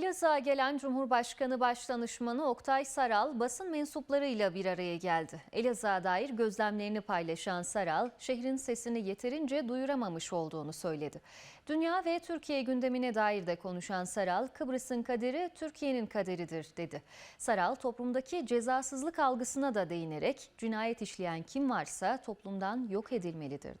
Elazığ'a gelen Cumhurbaşkanı Başdanışmanı Oktay Saral basın mensuplarıyla bir araya geldi. Elazığ'a dair gözlemlerini paylaşan Saral, şehrin sesini yeterince duyuramamış olduğunu söyledi. Dünya ve Türkiye gündemine dair de konuşan Saral, Kıbrıs'ın kaderi Türkiye'nin kaderidir dedi. Saral, toplumdaki cezasızlık algısına da değinerek cinayet işleyen kim varsa toplumdan yok edilmelidir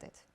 dedi.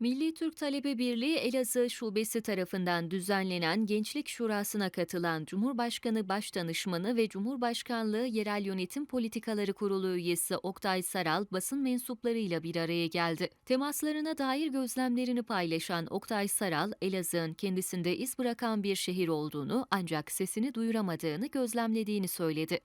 Milli Türk Talebe Birliği Elazığ Şubesi tarafından düzenlenen Gençlik Şurası'na katılan Cumhurbaşkanı Başdanışmanı ve Cumhurbaşkanlığı Yerel Yönetim Politikaları Kurulu üyesi Oktay Saral basın mensuplarıyla bir araya geldi. Temaslarına dair gözlemlerini paylaşan Oktay Saral, Elazığ'ın kendisinde iz bırakan bir şehir olduğunu ancak sesini duyuramadığını gözlemlediğini söyledi.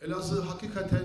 Elazığ hakikaten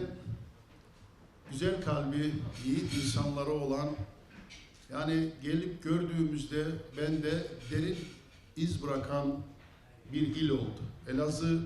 güzel kalbi, yiğit insanları olan yani gelip gördüğümüzde bende derin iz bırakan bir il oldu. Elazığ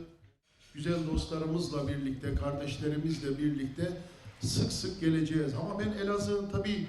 güzel dostlarımızla birlikte, kardeşlerimizle birlikte sık sık geleceğiz. Ama ben Elazığ'ın tabii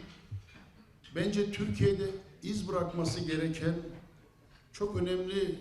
bence Türkiye'de iz bırakması gereken çok önemli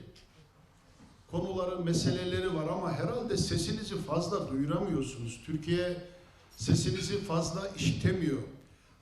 konuları, meseleleri var ama herhalde sesinizi fazla duyuramıyorsunuz. Türkiye sesinizi fazla işitemiyor.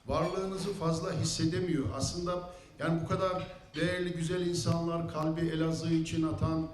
Varlığınızı fazla hissedemiyor. Aslında yani bu kadar değerli güzel insanlar kalbi Elazığ için atan,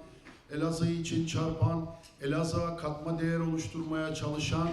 Elazığ için çarpan, Elazığ'a katma değer oluşturmaya çalışan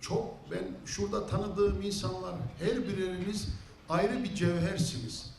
çok ben şurada tanıdığım insanlar her bireriniz ayrı bir cevhersiniz.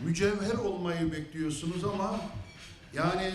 Mücevher olmayı bekliyorsunuz ama yani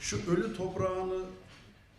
şu ölü toprağını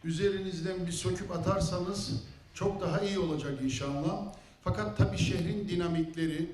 üzerinizden bir söküp atarsanız çok daha iyi olacak inşallah. Fakat tabii şehrin dinamikleri,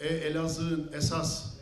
e, Elazığ'ın esas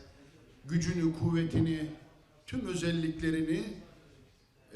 gücünü, kuvvetini, tüm özelliklerini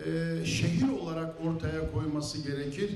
e, şehir olarak ortaya koyması gerekir.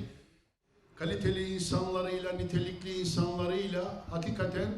Kaliteli insanlarıyla, nitelikli insanlarıyla hakikaten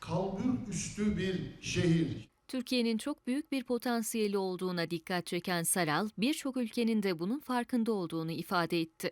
kalbur üstü bir şehir. Türkiye'nin çok büyük bir potansiyeli olduğuna dikkat çeken Saral, birçok ülkenin de bunun farkında olduğunu ifade etti.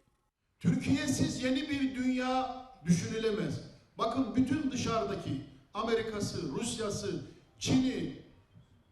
Türkiye'siz yeni bir dünya düşünülemez. Bakın bütün dışarıdaki Amerika'sı, Rusya'sı, Çin'i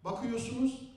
bakıyorsunuz.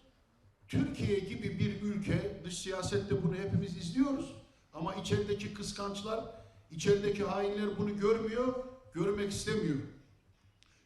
Türkiye gibi bir ülke, dış siyasette bunu hepimiz izliyoruz. Ama içerideki kıskançlar, içerideki hainler bunu görmüyor, görmek istemiyor.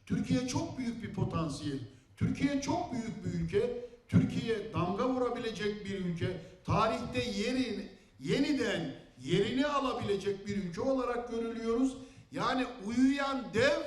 Türkiye çok büyük bir potansiyel. Türkiye çok büyük bir ülke. Türkiye damga vurabilecek bir ülke. Tarihte yerin yeniden yerini alabilecek bir ülke olarak görülüyoruz. Yani uyuyan dev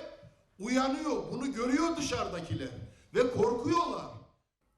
uyanıyor. Bunu görüyor dışarıdakiler ve korkuyorlar.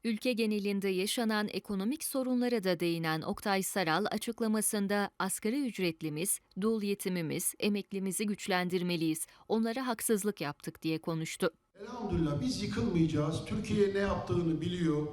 Ülke genelinde yaşanan ekonomik sorunlara da değinen Oktay Saral açıklamasında asgari ücretlimiz, dul yetimimiz, emeklimizi güçlendirmeliyiz. Onlara haksızlık yaptık diye konuştu. Elhamdülillah biz yıkılmayacağız. Türkiye ne yaptığını biliyor.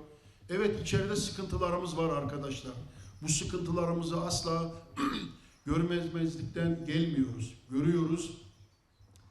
Evet içeride sıkıntılarımız var arkadaşlar. Bu sıkıntılarımızı asla görmezmezlikten gelmiyoruz. Görüyoruz.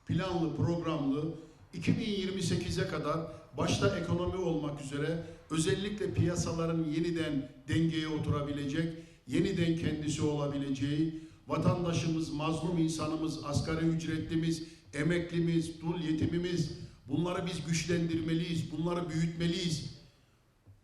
Planlı, programlı 2028'e kadar başta ekonomi olmak üzere özellikle piyasaların yeniden dengeye oturabilecek, yeniden kendisi olabileceği, vatandaşımız, mazlum insanımız, asgari ücretlimiz, emeklimiz, dul yetimimiz bunları biz güçlendirmeliyiz, bunları büyütmeliyiz.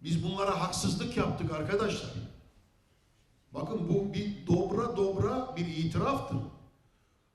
Biz bunlara haksızlık yaptık arkadaşlar. Bakın bu bir dobra dobra bir itiraftır.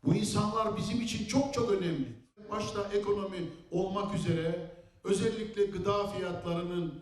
Bu insanlar bizim için çok çok önemli. Başta ekonomi olmak üzere özellikle gıda fiyatlarının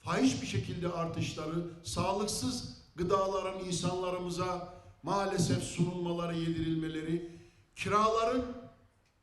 fahiş bir şekilde artışları, sağlıksız gıdaların insanlarımıza maalesef sunulmaları, yedirilmeleri, kiraların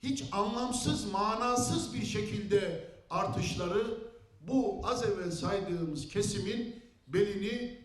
hiç anlamsız, manasız bir şekilde artışları bu az evvel saydığımız kesimin belini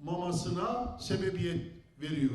doğrultmamasına sebebiyet veriyor.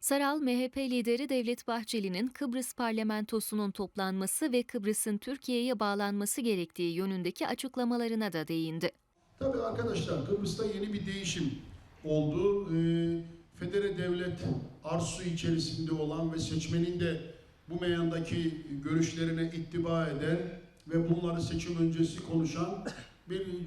Saral, MHP lideri Devlet Bahçeli'nin Kıbrıs parlamentosunun toplanması ve Kıbrıs'ın Türkiye'ye bağlanması gerektiği yönündeki açıklamalarına da değindi. Tabii arkadaşlar Kıbrıs'ta yeni bir değişim oldu. Ee, Federe devlet arzusu içerisinde olan ve seçmenin de bu meyandaki görüşlerine ittiba eden ve bunları seçim öncesi konuşan bir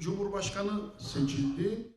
cumhurbaşkanı seçildi.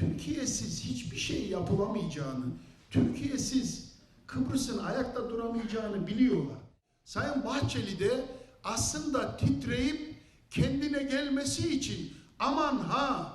Türkiye'siz hiçbir şey yapılamayacağını, Türkiye'siz Kıbrıs'ın ayakta duramayacağını biliyorlar. Sayın Bahçeli de aslında titreyip kendine gelmesi için aman ha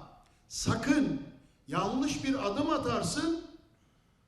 sakın yanlış bir adım atarsın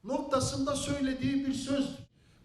noktasında söylediği bir söz.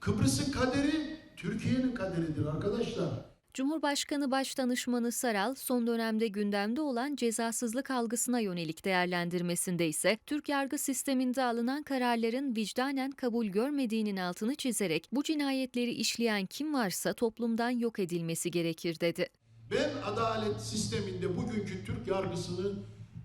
Kıbrıs'ın kaderi Türkiye'nin kaderidir arkadaşlar. Cumhurbaşkanı Başdanışmanı Saral, son dönemde gündemde olan cezasızlık algısına yönelik değerlendirmesinde ise Türk yargı sisteminde alınan kararların vicdanen kabul görmediğinin altını çizerek bu cinayetleri işleyen kim varsa toplumdan yok edilmesi gerekir dedi. Ben adalet sisteminde bugünkü Türk yargısını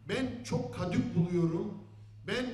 ben çok kadük buluyorum. Ben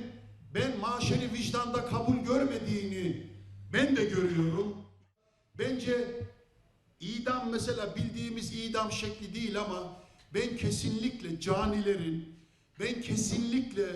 ben maaşeri vicdanda kabul görmediğini ben de görüyorum. Bence idam mesela bildiğimiz idam şekli değil ama ben kesinlikle canilerin, ben kesinlikle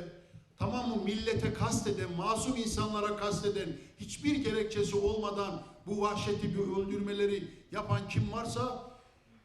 tamam mı millete kasteden, masum insanlara kasteden hiçbir gerekçesi olmadan bu vahşeti bir öldürmeleri yapan kim varsa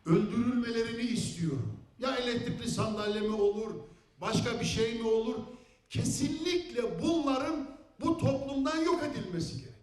öldürülmelerini istiyorum. Ya elektrikli sandalye mi olur, başka bir şey mi olur? Kesinlikle bunların bu toplumdan yok edilmesi gerekiyor.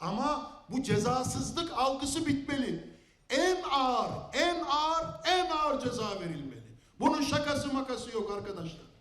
Ama bu cezasızlık algısı bitmeli. En ağır, en ağır, en ağır ceza verilmeli. Bunun şakası makası yok arkadaşlar.